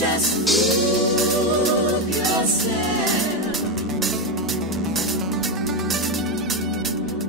just move yourself.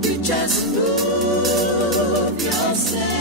You just move yourself.